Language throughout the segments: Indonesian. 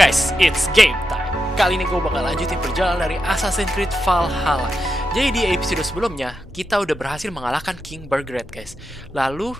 guys, it's game time. Kali ini gue bakal lanjutin perjalanan dari Assassin's Creed Valhalla. Jadi di episode sebelumnya kita udah berhasil mengalahkan King Burgred guys. Lalu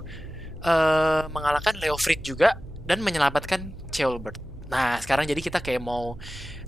eh, mengalahkan Leofrid juga dan menyelamatkan Ceolbert. Nah sekarang jadi kita kayak mau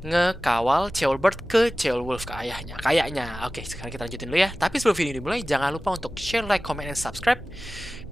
ngekawal Ceolbert ke Ceolwulf ke ayahnya. Kayaknya. Oke sekarang kita lanjutin dulu ya. Tapi sebelum video dimulai jangan lupa untuk share, like, comment, and subscribe.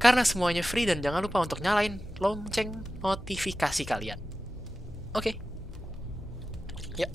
Karena semuanya free dan jangan lupa untuk nyalain lonceng notifikasi kalian. Oke. Ya.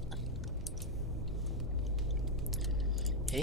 Oke.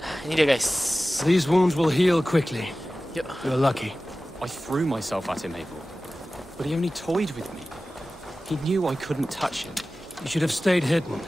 Nah, ini dia guys. These wounds will heal quickly. Yuk. You're lucky. I threw myself at him, Abel. But he only toyed with me. He knew I couldn't touch him. You should have stayed hidden.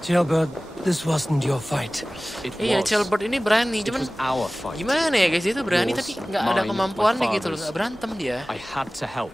Jailbird, this wasn't your fight. It Iya, was. Ceolbert ini berani, It cuman was our fight. gimana ya guys? Itu berani Yours, tapi nggak ada mine, kemampuannya gitu loh, nggak berantem dia. I had to help.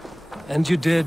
And you did.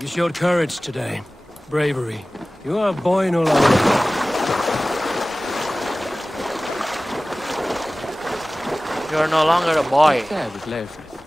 You showed courage today. Bravery. You are a boy no longer. You're no longer a boy. There with Leofrith.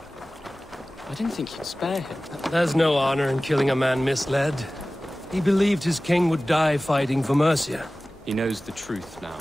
I didn't think you'd spare him. There's no honor in killing a man misled. He believed his king would die fighting for Mercia. He knows the truth now.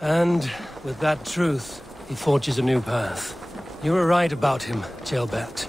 And with that truth, he forges a new path. You were right about him, Jailbert.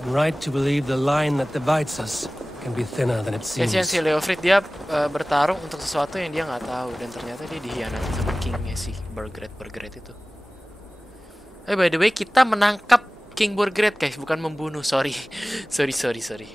And right to believe the line that divides us can be thinner than it seems. Kasihan si Leofrid dia eh, bertarung untuk sesuatu yang dia nggak tahu dan ternyata dia dihianati sama kingnya si Burgred Burgred itu. Eh by the way kita menangkap King Burgred guys bukan membunuh sorry sorry sorry sorry.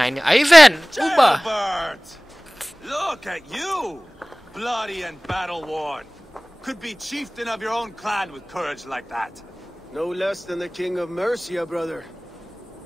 Nah ini Ivan ubah. Jailbird! Look at you! Bloody and battle worn. Could be chieftain of your own clan with courage like that. No less than the King of Mercia, brother.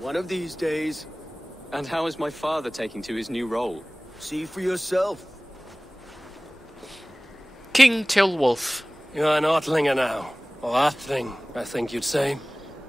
One of these days, And how is my father taking to his new role? see for yourself. King Ceolwulf. You're an Ortlinger now. Or Athling, I think you'd say.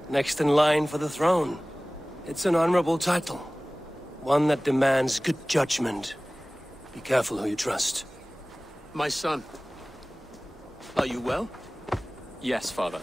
Next in line for the throne. It's an honorable title. One that demands good judgment. Be careful who you trust. My son. Are you well? Yes, father.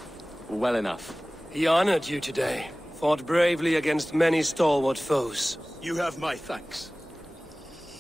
Well enough. He honored you today. Fought bravely against many stalwart foes. You have my thanks.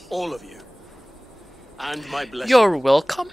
All of you. And my blessing. You're welcome.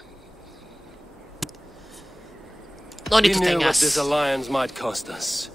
No need We to knew thank what us. this alliance might cost us.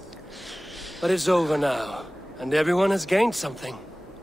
But it's over now, and everyone has gained something.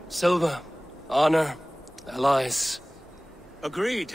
Silver, honor, allies. Agreed.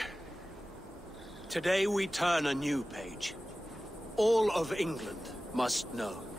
Today we turn a new page. All of England must know.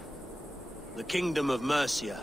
The Kingdom of Mercia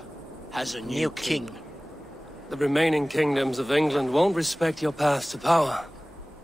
has a new, New king. The remaining kingdoms of England won't respect your path to power.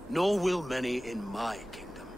Nor will many in my kingdom.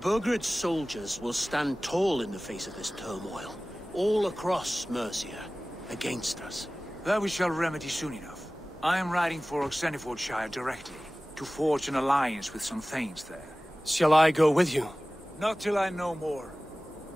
Burgred's soldiers will stand tall in the face of this turmoil, all across Mercia, against us. That we shall remedy soon enough. I am riding for Oxenifordshire directly, to forge an alliance with some thanes there. Shall I go with you? Not till I know more.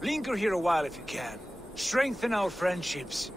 Linger here a while if you can. Strengthen our friendships.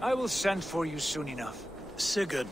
I will send for you soon enough. Sigurd,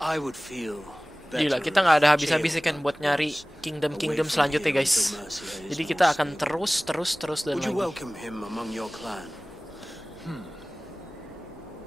I would feel Gila, kita nggak ada habis-habisnya kan buat nyari kingdom-kingdom selanjutnya guys. Jadi kita akan terus, terus, terus dan Would you lagi. welcome him among your clan?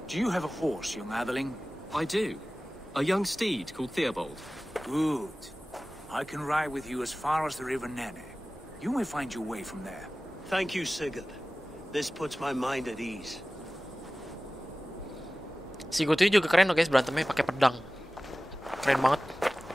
Do you have a horse, young Atheling? I do. A young steed called Theobald. Good. I can ride with you as far as the River Nene. You may find your way from there. Thank you, Sigurd. This puts my mind at ease. Si Gutu juga keren loh guys berantemnya pakai pedang. Keren banget.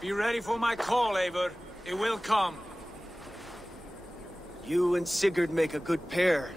Be ready for my call, Eivor. It will come. You and Sigurd make a good pair.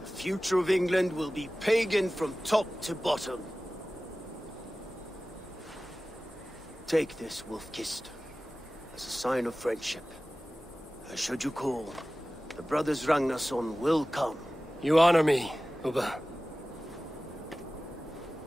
The future of England will be pagan from top to bottom. Take this, Wolf-Kissed, as a sign of friendship. And should you call, the brothers Ragnarsson will come. You honor me, Uba.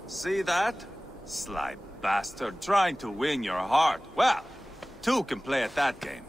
See that? Sly bastard trying to win your heart. Well, two can play at that game.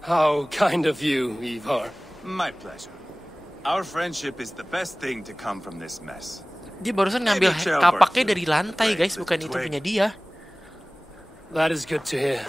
How kind of you, Ivar. My pleasure. Our friendship is the best thing to come from this mess. Dia barusan ngambil kapaknya dari lantai guys, bukan itu punya dia. That is good to hear.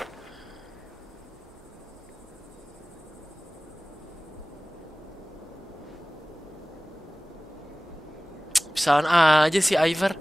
Bisaan aja si Ivar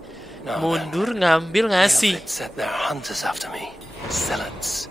mundur ngambil ngasih. Aelfrid set their hunters after me. Zealots.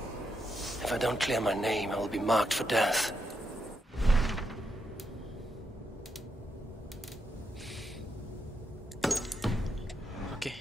If I don't clear my name, I will be marked for death. Oke.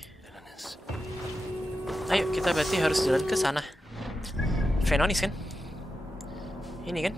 Ayo kita berarti harus jalan ke sana. Venonis kan? Ini kan?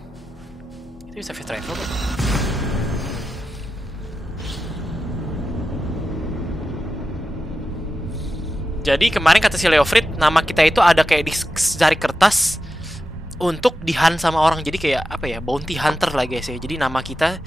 Itu bisa fast travel kok. Jadi kemarin kata si Leofrid nama kita itu ada kayak di jari kertas untuk dihan sama orang. Jadi kayak apa ya? Bounty hunter lah guys ya. Jadi nama kita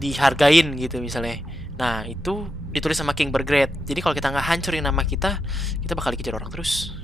dihargain gitu misalnya. Nah, itu ditulis sama King Bergret. Jadi kalau kita nggak hancurin nama kita, kita bakal dikejar orang terus.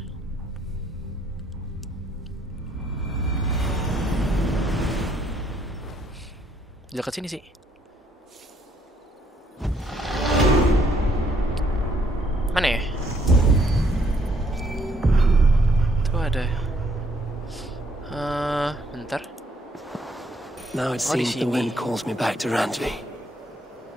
Dekat sini sih. Mana ya? Tuh ada. Eh, bentar. Now it Oh, di seems the wind calls me back to Randvi.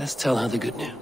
Let's tell her the good news.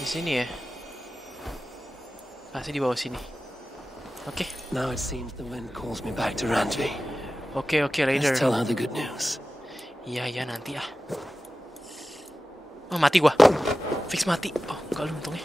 Di sini ya. Pasti di bawah sini. Oke, Now it seems the wind calls me back to Randvi. oke, oke, later. Let's tell her the good news. Iya, iya nanti ah. Oh, mati gua. Fix mati. Oh, enggak lu untungnya.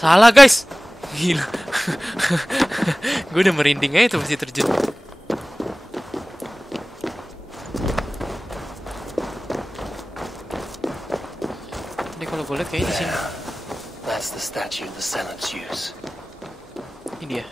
Salah, guys. Gila. gue udah merinding aja tuh mesti terjun. Ini kalau gue lihat kayaknya di sini. That's the statue the Zealots use. Ini dia.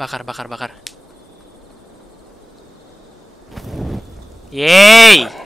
Bakar, bakar, bakar. Yeay!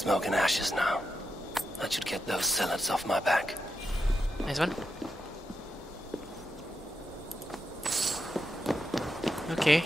Smoke and ashes now. That should get those Zealots off my back. Nice one. Oke.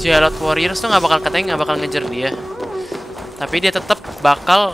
Zealot Warriors tuh nggak bakal katanya nggak bakal ngejar dia. Tapi dia tetap bakal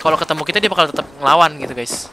kalau ketemu kita dia bakal tetap ngelawan gitu guys.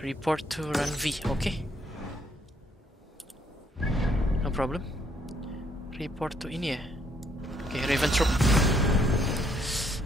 Report to Run V, oke. No problem. Report to ini ya. Oke, Raventhorpe.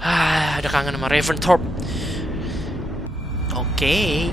Ah, ada kangen sama Raventhorpe. Oke.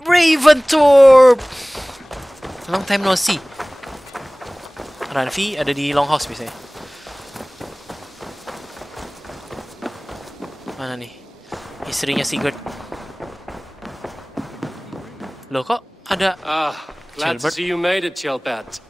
Raventhorpe. Long time no see. Ranvi ada di Longhouse biasanya. Mana nih? Istrinya Sigurd. Loh kok ada Ah, glad Gilbert. to see you made it, Chelpat.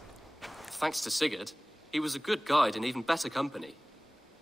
Thanks to Sigurd, he was a good guide and even better company.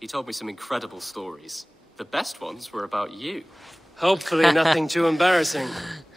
He told me some incredible stories. The best ones were about you. Hopefully nothing too embarrassing.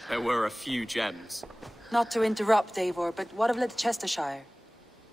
There were a few gems. Not to interrupt, Davor, but what of Leicestershire?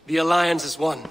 The Alliance is one.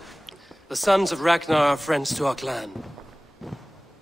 The sons of Ragnar are friends to our clan.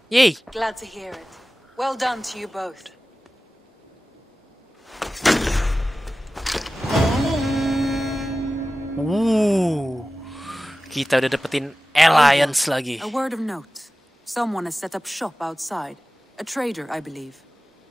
Yay! Glad to hear it. Well done to you both. Kita udah dapetin alliance lagi. A word of note. Someone has set up shop outside. A trader, I believe.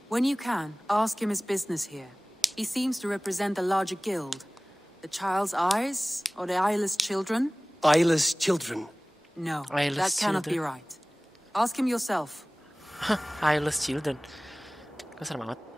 When you can, ask him his business here. He seems to represent a larger guild. The Child's Eyes? Or the Eyeless Children? Eyeless children. No, Eyeless that cannot be right. Ask him yourself. Eyeless Children. Kok serem banget.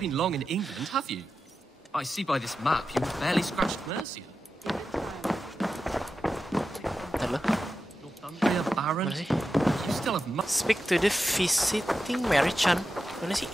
Been long in England, have you? I see by this map you have barely scratched Mercia. Bentar lo. Northumbria, Baron. Mana sih? You still have much. Speak to the visiting merchant. Mana sih?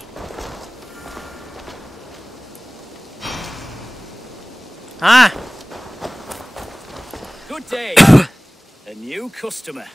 Ah, Good day. A new customer.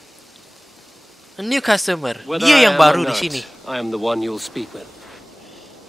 a new customer. Whether Dia I yang am or baru di sini. I am the one you'll speak with.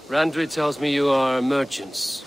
Randri tells me you are merchants.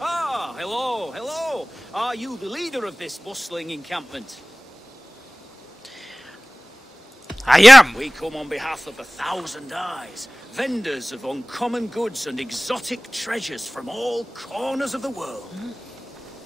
Ah, hello, hello. Are you the leader of this bustling encampment? I am. We come on behalf of a thousand eyes, vendors of uncommon goods and exotic treasures from all corners of the world.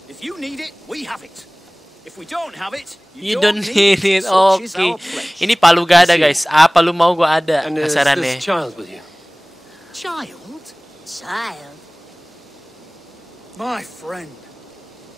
If you need it, we have it. If we don't have it, You don't need it. Such Oke. is our pledge. Ini palu gak ada guys. Apa lu mau gua ada And is kasarannya. this child with you? Child, Child, my friend,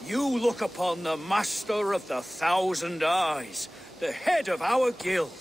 you look upon the master of the thousand eyes, the head of our guild,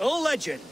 a legend,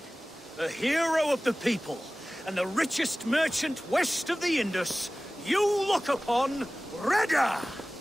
a hero of the people, and the richest merchant west of the Indus. You look upon Reda.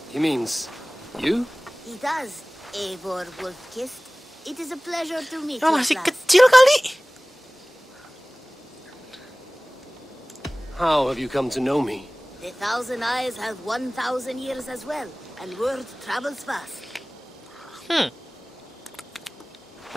He means you? he does, Eivor Wolfkist. It is a pleasure to meet Oh, you. masih kecil kali. How have you come to know me? The Thousand Eyes have one thousand years as well, and word travels fast. Hmm.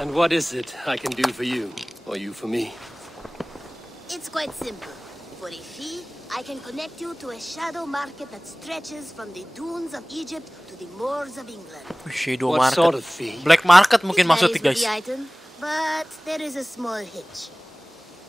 And what is it I can do for you, or you for me? It's quite simple. For a fee, I can connect you to a shadow market that stretches from the dunes of Egypt to the moors of England. Wih, Shadow What market. sort of fee? Black market mungkin It maksudnya varies guys. the item, but there is a small hitch.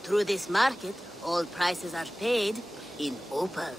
Through this market, all prices are paid in opal.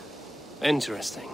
Interesting.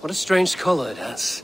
What a strange color it has.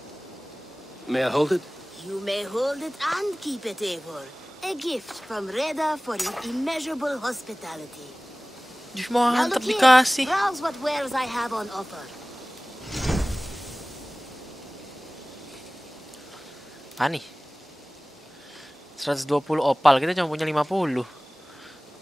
May I hold it? You may hold it and keep it, Eivor. A gift from Reda for your immeasurable hospitality. Ih, mau Now mantap look here, dikasih. browse what wares I have on offer. Nih. 120 opal, kita cuma punya 50.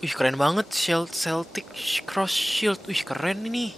Wih, keren banget Shield Celtic Cross Shield. Wih, keren ini.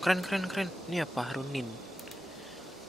Keren, keren, keren. Ini apa? Runin.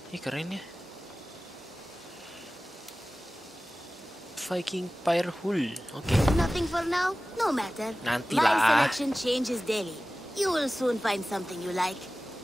Ini keren ya. Viking Pyre Hull. Oke. Nothing for now? No matter. Nanti My lah. selection changes daily. You will soon find something you like.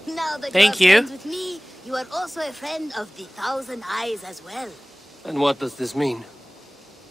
Now that Thank you you. are friends with me, you are also a friend of the Thousand Eyes as well. And what does this mean?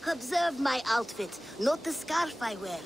Observe my outfit, not the scarf I wear.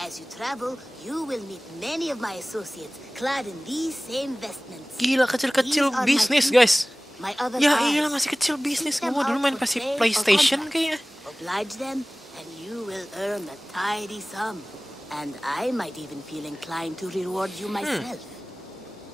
As you travel, you will meet many of my associates clad in these same vestments. Gila, kecil-kecil These are my bisnis, guys. My other Ya eyes. iya masih kecil bisnis. Gua dulu main pasti PlayStation contract. kayaknya. Oblige them, and you will earn a tidy sum. And I might even feel inclined to reward you hmm. myself.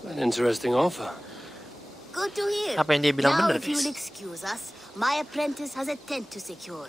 An interesting offer. Good to hear. Apa yang dia bilang now, benar, if you'll excuse us, my apprentice has a tent to secure.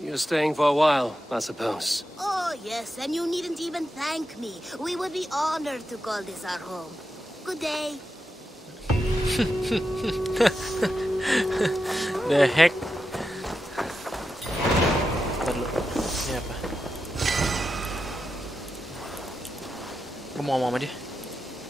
You're staying for a while, I suppose. Oh, yes, and you needn't even thank me. We would be honored to call this our home. Good day. The heck? Ntar dulu. Ini apa? Gue mau ngomong sama dia.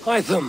Hytham,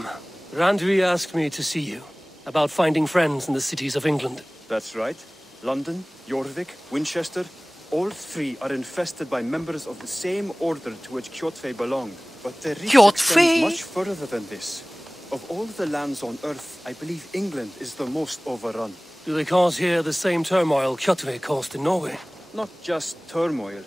Randvi asked me to see you about finding friends in the cities of England. That's right. London, Jorvik, Winchester, all three are infested by members of the same order to which Kjotve belonged. But their reach extends much further than this. Of all the lands on Earth, I believe England is the most overrun. Do they cause here the same turmoil Kjotve caused in Norway? Not just turmoil.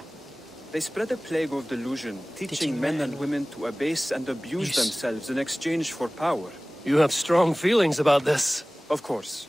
They spread a plague of delusion, teaching, Teaching men men. and women to abase and abuse Yes. themselves in exchange for power. You have strong feelings about this. Of course.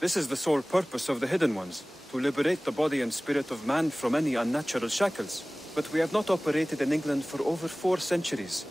This is the sole purpose of the Hidden Ones, to liberate the body and spirit of man from any unnatural shackles. But we have not operated in England for over four centuries.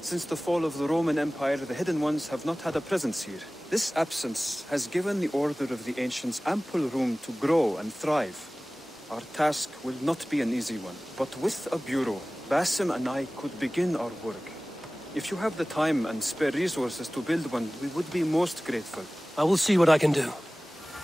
Since the fall of the Roman Empire, the Hidden Ones have not had a presence here. This absence has given the Order of the Ancients ample room to grow and thrive. Our task will not be an easy one, but with a bureau, Basim and I could begin our work. If you have the time and spare resources to build one, we would be most grateful. I will see what I can do.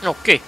Oke.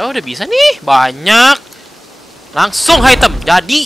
Ya udah bisa nih, banyak. Langsung item jadi.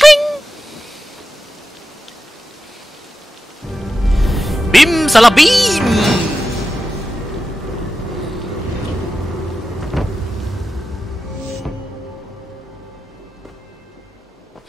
Kling. Bim salah bim.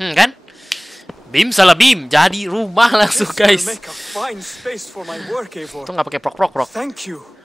Hmm kan? Bim salah bim, jadi rumah langsung guys. Itu nggak pakai prok prok prok. Thank you.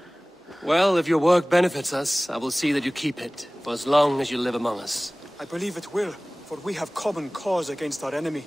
Well, if your work benefits us, I will see that you keep it for as long as you live among us. I believe it will, for we have common cause against our enemy.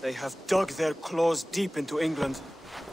They have dug their claws deep into England.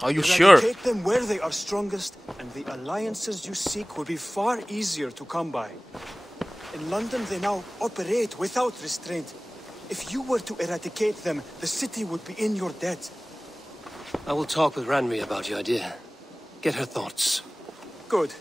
Are you sure? Eradicate them where they are strongest, and the alliances you seek will be far easier to come by. In London, they now operate without restraint. If you were to eradicate them, the city would be in your debt. I will talk with Ranri about your idea. Get her thoughts. Good.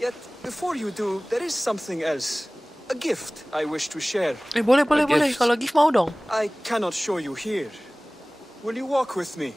Yet, before you do, there is something else. A gift I wish to share. Eh boleh boleh A boleh. Kalau gift mau dong. I cannot show you here. Will you walk with me?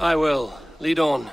I will. Lead on.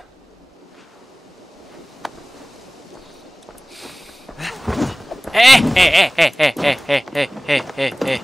Eh eh eh eh eh eh eh eh eh eh eh.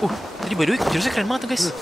Uh, tadi by the way jurusnya keren banget tuh guys. Uh,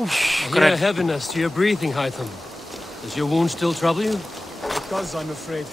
I hear a heaviness to your breathing, Hytham. Does your wound still trouble you? It does, I'm afraid.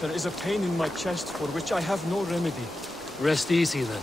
There is a pain in my chest for which I have no remedy. Rest easy then.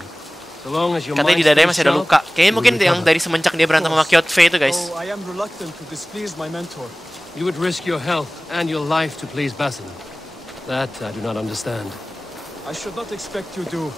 So long as your Katanya mind di dadanya stays masih ada sharp, luka. Kayaknya you mungkin will yang recover. dari semenjak dia berantem sama Kyotve itu guys. Oh, I am reluctant to displease my mentor. You would risk your health and your life to please Basin. That I do not understand. I should not expect you to.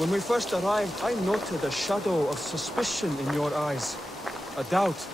When we first arrived, I noted a shadow of suspicion in your eyes. A doubt.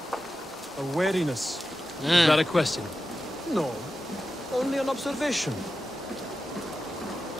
A wariness. Hmm. Is that a question? No. Only an observation.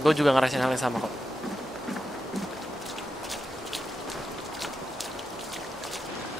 Gue juga ngerasain hal yang sama kok.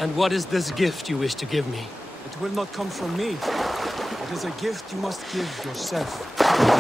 And what is this gift you wish to give me? It will not come from me. It is a gift you must give yourself.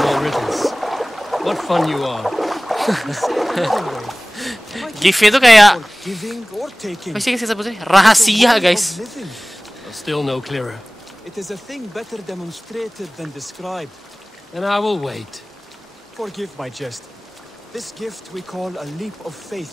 More riddles. What fun you are. Say it another way. My Gift itu kayak for giving or taking. apa sih sih sebutnya? It's a Rahasia guys. Still no clearer. It is a thing better demonstrated than described. And I will wait. Forgive my jest. This gift we call a leap of faith.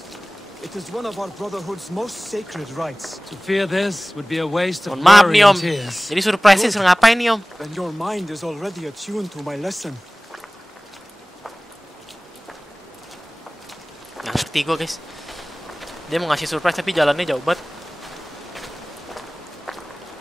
It is one of our Brotherhood's most sacred rites. To fear this would be a waste of Mohon maaf glory nih om. and tears. Jadi surprise-nya suruh ngapain nih om? When your mind is already attuned to my lesson. Nggak ngerti gue guys. Dia mau ngasih surprise tapi jalannya jauh banget.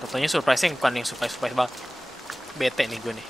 Tentunya surprise-nya bukan yang surprise-surprise banget. Bete nih gue nih.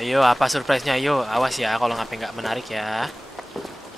Ayo, apa surprise-nya? Ayo, awas ya kalau ngapain nggak menarik ya.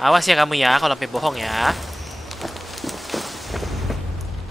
Awas ya kamu ya kalau sampai bohong ya.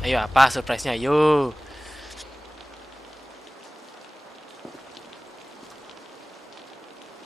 Ayo, apa surprise-nya? Ayo.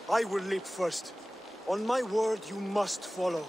I will leap first. On my word, you must follow.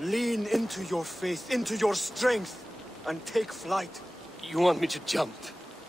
Lean into your faith, into your strength, and take flight. You want me to jump?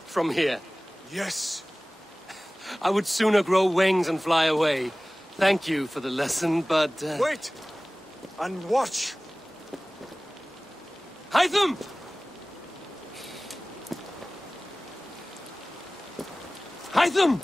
From here? Yes. I would sooner grow wings and fly away. Thank you for the lesson, but... Uh... Wait! And watch! Hytham! Hytham!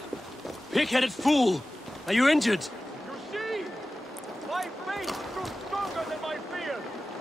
Pig-headed fool! Are you injured? You see? My faith proved stronger than my fear.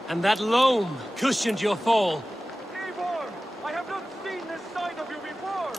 And that loam cushioned your fall. Eivor, I have not seen this side of you before.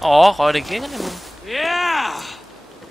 Oh, kalau ada gini kan. Yeah!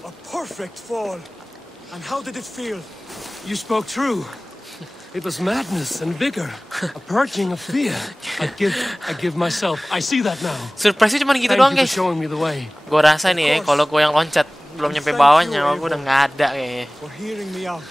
A perfect fall. And how did it feel? You spoke true. It was madness and vigor. A purging of fear. I give, I give myself. I see that now. Surprise-nya cuma gitu Thank doang guys. showing me the way. Gue rasa nih ya, kalau gue yang loncat belum nyampe bawahnya, gue udah nggak ada kayaknya. For hearing me out.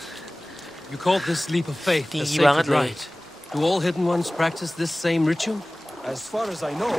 You called this leap of faith a Tinggi sacred banget loh. rite. Do all hidden ones practice this same ritual? As far as I know,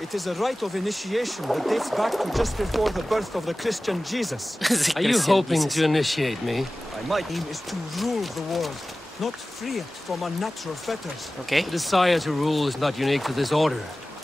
it is a rite of initiation that dates back to just before the birth of the Christian Jesus. Si Are you hoping Jesus. to initiate me? My aim is to rule the world, not free it from unnatural fetters. Okay. The desire to rule is not unique to this order.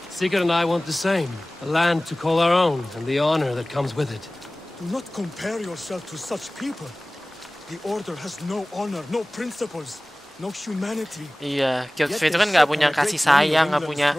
Sigurd and I want the same. A land to call our own and the honor that comes with it. Do not compare yourself to such people. The order has no honor, no principles, no humanity. Iya, Guild itu kan nggak punya kasih sayang, nggak punya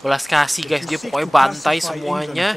belas kasih guys. Dia pokoknya bantai semuanya.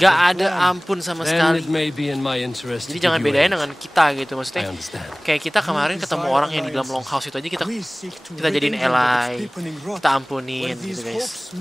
Gak ada ampun sama sekali. Jadi jangan bedain dengan kita gitu maksudnya. Kayak kita kemarin ketemu orang yang di dalam longhouse itu aja kita kita jadiin elai, kita ampunin gitu guys.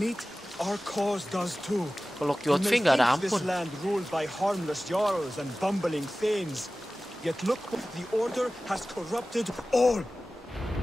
Our cause does too. Kalau You Kyotve may nggak ada think ampun. This land ruled by harmless jarls and bumbling thanes. Yet look, the order has corrupted all.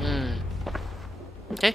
Hmm. Oke.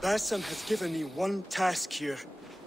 Bassam has given me one task here.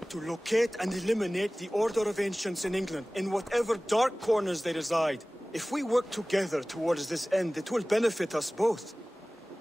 To locate and eliminate the Order of Ancients in England, in whatever dark corners they reside. If we work together towards this end, it will benefit us both.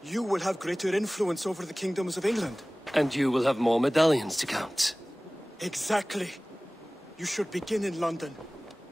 You will have greater influence over the kingdoms of England. And you will have more medallions to count. Exactly. You should begin in London.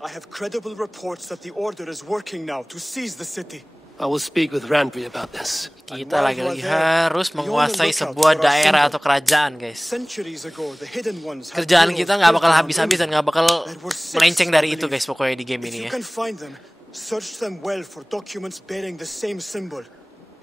I have credible reports that the Order is working now to seize the city. I will speak with about this. Kita lagi-lagi harus menguasai sebuah daerah atau kerajaan, guys. Centuries ago, the hidden ones had Kerjaan kita nggak bakal around habis-habis dan England. nggak bakal There were six, melenceng dari itu, guys. Pokoknya di game If ini you ya. can find them, search them well for documents bearing the same symbol.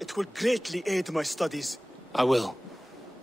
It will greatly aid my studies. I will.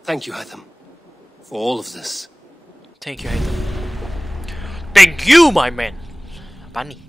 Thank you, Hatham, for all of this. Thank you, Haitham. Thank you, my man. Apa nih?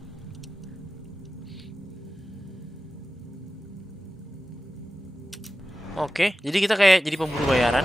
Oke, jadi kita kayak jadi pemburu bayaran.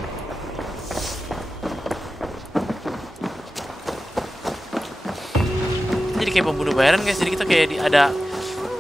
Jadi kayak pembunuh bayaran guys. Jadi kita kayak ada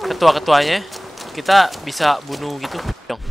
ketua-ketuanya. Kita bisa bunuh gitu dong.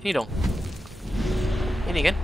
Ini dong. Ini kan?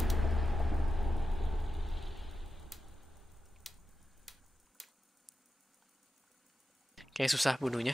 Kayak susah bunuhnya.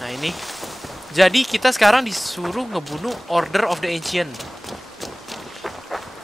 Nah ini. Jadi kita sekarang disuruh ngebunuh Order of the Ancient.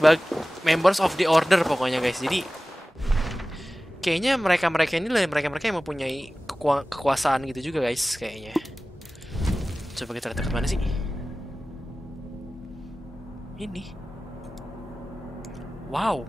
Bag members of the Order pokoknya guys. Jadi kayaknya mereka-mereka ini lah mereka-mereka yang mempunyai kekua- kekuasaan gitu juga guys kayaknya. Coba kita lihat ke mana sih? Ini. Wow,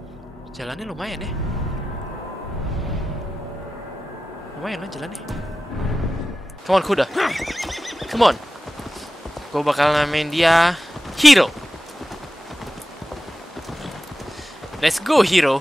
jalannya lumayan ya. Lumayan lah jalannya. Come on, kuda. Come on. Gue bakal namain dia Hero. Let's go, Hero.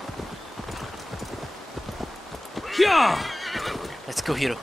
Let's go, Hero.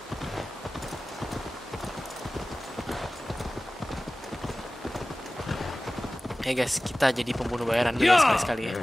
Hey guys, kita jadi pembunuh bayaran dulu sekali-sekali ya.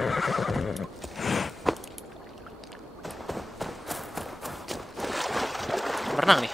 Berenang nih.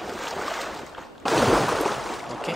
Oke.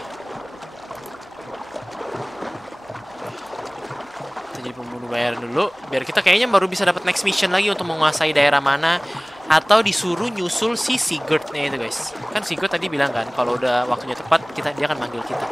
Kita jadi pembunuh bayaran dulu. Biar kita kayaknya baru bisa dapat next mission lagi untuk menguasai daerah mana. Atau disuruh nyusul si Sigurd-nya itu guys. Kan Sigurd tadi bilang kan, kalau udah waktunya tepat, kita dia akan manggil kita.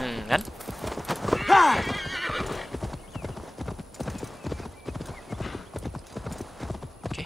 Hmm, kan? Oke.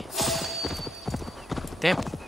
Damn.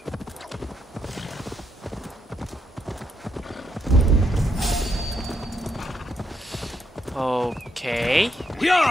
Oke.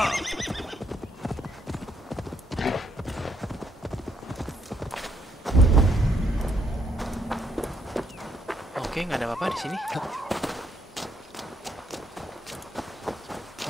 Oke, nggak ada apa-apa di sini.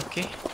Oke.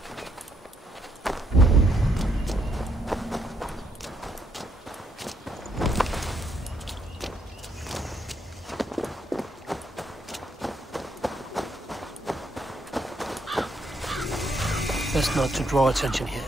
Not to draw attention here.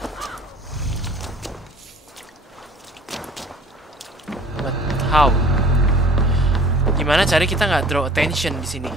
But how? Gimana cari kita nggak draw attention di sini?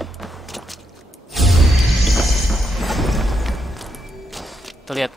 Tuh lihat.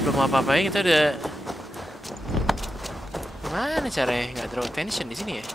Belum apa-apa ya kita udah Gimana caranya nggak draw attention di sini ya?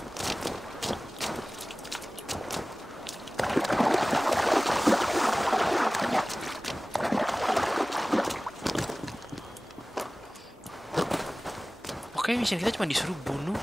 Oke, mission kita cuma disuruh bunuh.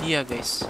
Iya, guys.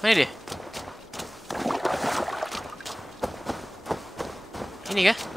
Mana dia? Ini kah?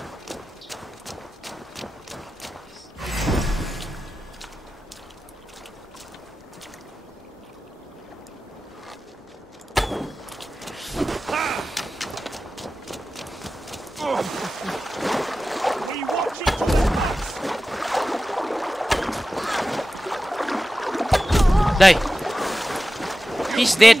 He's dead.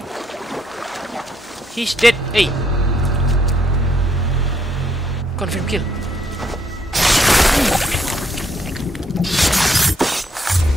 He's dead. Hey. Confirm kill.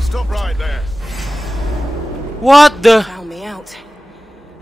Stop right there. What the? Found me out.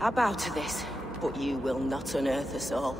I bow to this. But you will not unearth us all.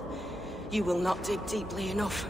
You will not dig deeply enough.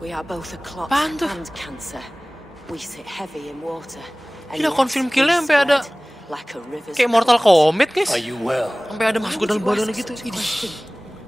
We are both a clot Apaan tuh? and cancer. We sit heavy in water. and Gila yet confirm we killnya eh, sampai ada spread like a river's kayak Mortal Kombat guys. Are you well? Sampai ada masuk ke dalam Why would badan you gitu. ask such a Idih. question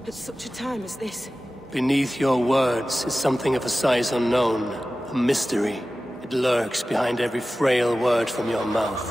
At such a time as this. Beneath your words is something of a size unknown, a mystery. It lurks behind every frail word from your mouth.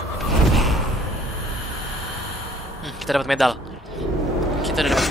Hmm, kita dapat medal. Kita udah dapat.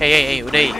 Hey, hey, hey, udah. hey.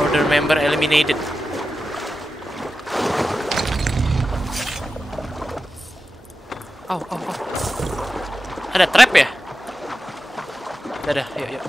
Order member eliminated. Oh, oh, oh. Ada trap ya? Dadah, yuk, yuk.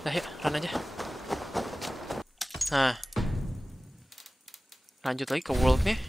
Dah, yuk, run aja. Nah. Lanjut lagi ke worldnya.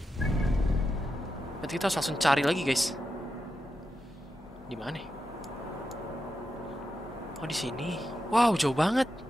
Berarti kita harus langsung cari lagi, guys. Di mana? Oh, di sini. Wow, jauh banget.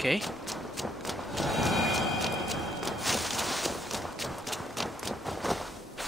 Oke.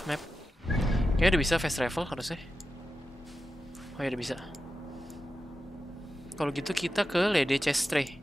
Map. Kayaknya udah bisa fast travel harusnya. Oh ya udah bisa. Kalau gitu kita ke Lede Chestre.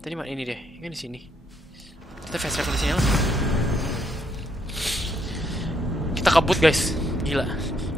Tadi mana ini deh, ini di sini. Kita fast travel di sini lah. Kita kabut guys, gila.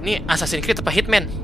Ini Assassin's Creed apa Hitman?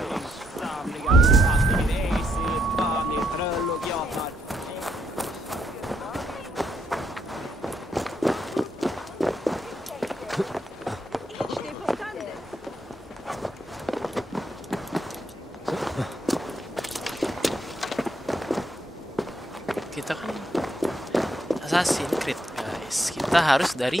Kita harus dari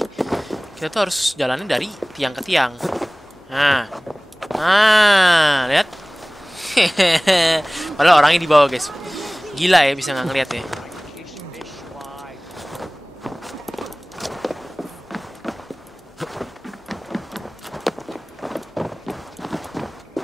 kita tuh harus jalannya dari tiang ke tiang. Nah, ah, lihat. Padahal orangnya di bawah guys. Gila ya bisa nggak ngeliat ya.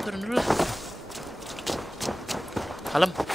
Turun dulu lah. Kalem.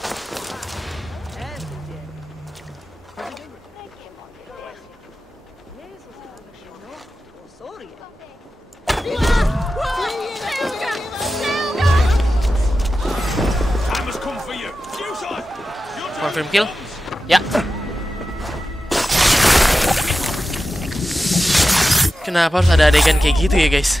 Kenapa harus ada adegan kayak gitu ya guys?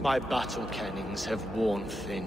My battle kennings have worn thin.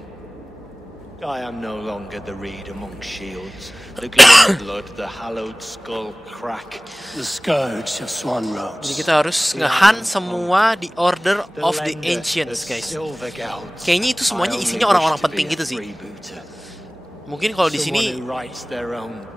I am no longer the reed among shields, the glowing blood, the hallowed skull crack. The scourge of Swan Roads. Jadi kita harus ngehan semua di Order of the Ancients guys. Kayaknya itu semuanya isinya orang-orang penting gitu sih. Mungkin kalau di sini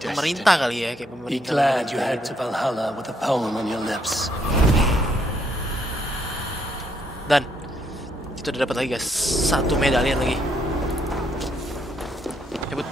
pemerintah kali ya kayak Be pemerintah. glad you head to Valhalla with a poem on your lips. Dan kita udah dapat lagi guys satu medalian lagi. Cabut.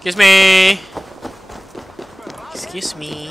Excuse me. Excuse me.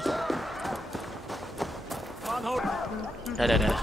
Udah, udah, udah.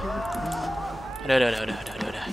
Udah, udah, udah, udah, udah, udah, udah.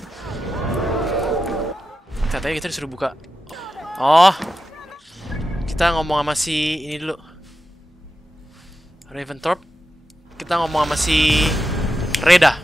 Katanya kita disuruh buka. Oh. Kita ngomong sama si ini dulu. Raventhorpe. Kita ngomong sama si Reda.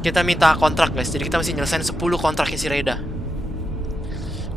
Kita minta kontrak guys. Jadi kita mesti nyelesain 10 kontraknya si Reda.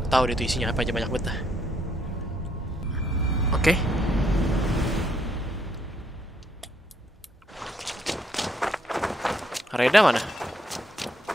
Tahu deh itu isinya apa aja banyak banget dah. Oke. Reda mana?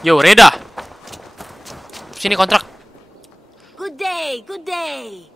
Yo, Reda. Sini kontrak. Good day, good day.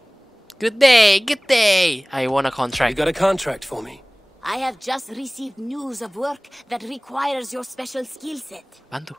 Good day, good day. I want a contract. You got a contract for me. I have just received news of work that requires your special skill set. Bantu.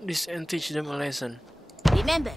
This and teach them a lesson. Remember,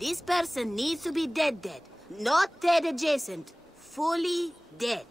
this person needs to be dead dead, not dead adjacent, fully dead.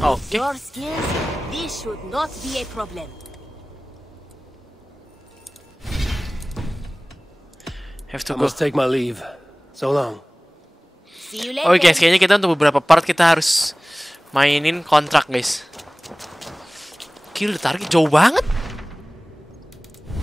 Oke. Your skills, this should not be a problem. Have I to go. must take my leave. So long. See you later. Oke guys, kayaknya kita untuk beberapa part kita harus mainin kontrak guys. Gila, tarik jauh banget.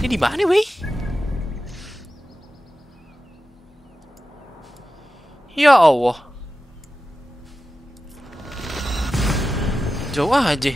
Ini di mana, wey? Ya Allah. Jauh aja.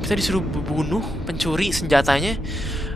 Kita disuruh bunuh pencuri senjatanya.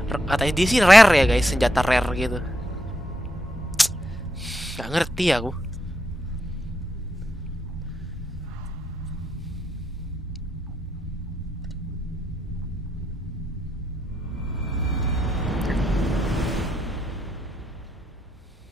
Katanya dia sih rare ya guys, senjata rare gitu. Gak ngerti aku.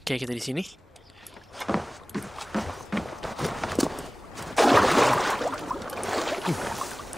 Oke, kita di sini.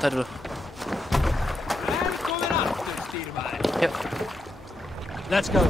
Ntar dulu. Yuk, Let's go.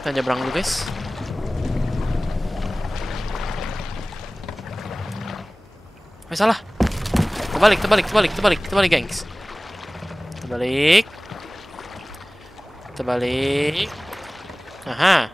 kita nyebrang dulu guys. Eh salah. Terbalik, terbalik, terbalik, terbalik, terbalik, gengs. Terbalik. Terbalik. Aha.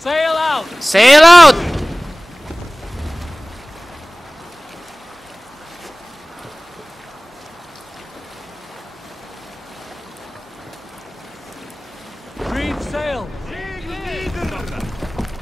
Sail out! Sail out! Green sail!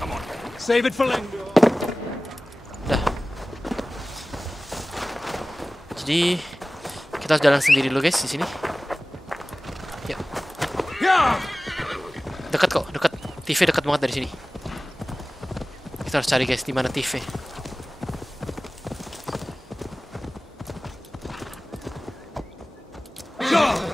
Come on. Save it for. Dah. Jadi kita harus jalan sendiri dulu guys di sini. Ya. Dekat kok, dekat. TV dekat banget dari sini. Kita harus cari guys di mana TV.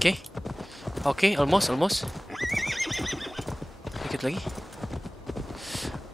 Oke. Oke, almost, almost. Dikit lagi.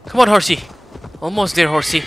Come on, horsey. Almost there, horsey.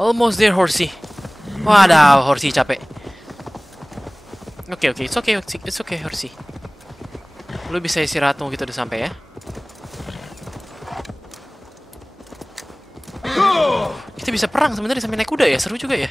Almost there, horsey. Waduh, horsey capek. Oke, oke, it's okay, it's okay, horsey. Lu bisa istirahat tunggu kita udah sampai ya. Kita bisa perang sebenarnya sampai naik kuda ya, seru juga ya.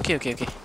Oke, oke, oke.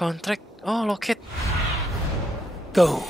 Kontrak, oh loket. Go,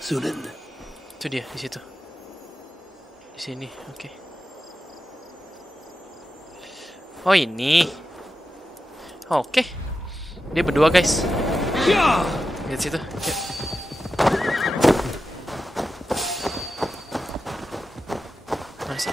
Sunan. Itu dia di situ. Di sini, oke. Oh ini. Oke. Dia berdua guys. Lihat situ. Yuk. Mana sih?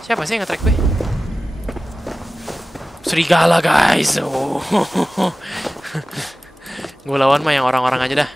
Siapa sih yang nge-track gue? Serigala guys. Oh. gue lawan mah yang orang-orang aja dah.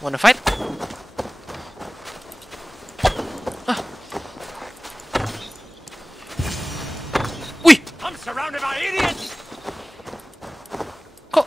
Wanna fight? Ah. Wih, I'm surrounded by idiots! kok?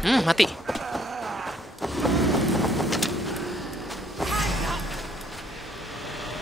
Hmm, mati.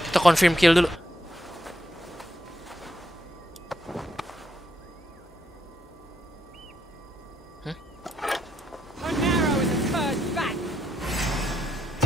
Kita confirm kill dulu.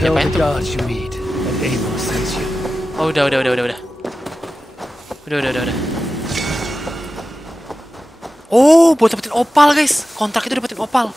Tell Siapa. Oh, udah, udah, udah, udah, udah. Udah, udah, udah, udah. Oh, buat dapetin opal, guys. Kontrak itu dapetin opal.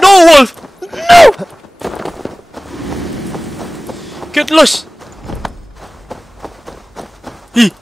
no, Wolf! No! Get lost! Ih.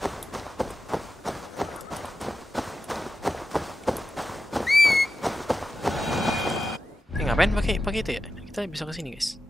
pakai pakai itu ya. Kita bisa ke sini, guys.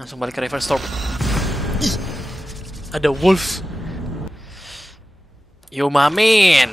Langsung balik ke River Storm. Ih, ada wolf. Yo mamen.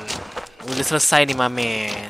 Udah selesai nih mamen.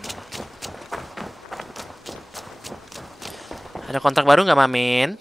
Ada kontrak baru nggak mamen?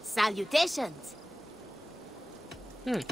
Salutations.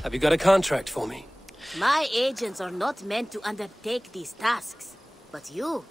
Have you got a contract for me? My agents are not meant to undertake these tasks. But you,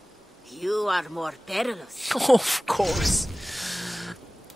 you are more perilous. Of course.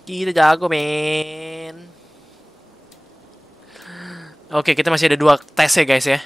Kita jago, men. Oke, kita masih ada dua tes ya, guys ya.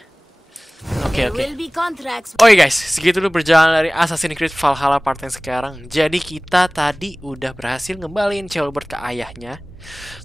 Oke, There oke. contracts. Oke guys, segitu dulu perjalanan dari Assassin's Creed Valhalla part yang sekarang. Jadi kita tadi udah berhasil ngembaliin Ceolbert ke ayahnya.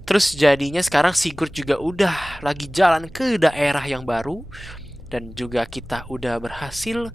Terus jadinya sekarang Sigurd juga udah lagi jalan ke daerah yang baru. Dan juga kita udah berhasil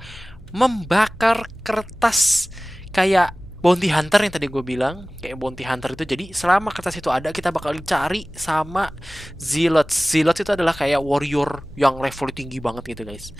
membakar kertas kayak bounty hunter yang tadi gue bilang. Kayak bounty hunter itu jadi selama kertas itu ada kita bakal dicari sama Zealots. Zealots itu adalah kayak warrior yang level tinggi banget gitu guys.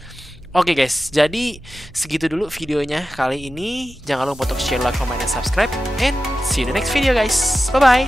Oke guys, jadi segitu dulu videonya kali ini. Jangan lupa untuk share, like, comment, dan subscribe. And see you in the next video guys. Bye-bye.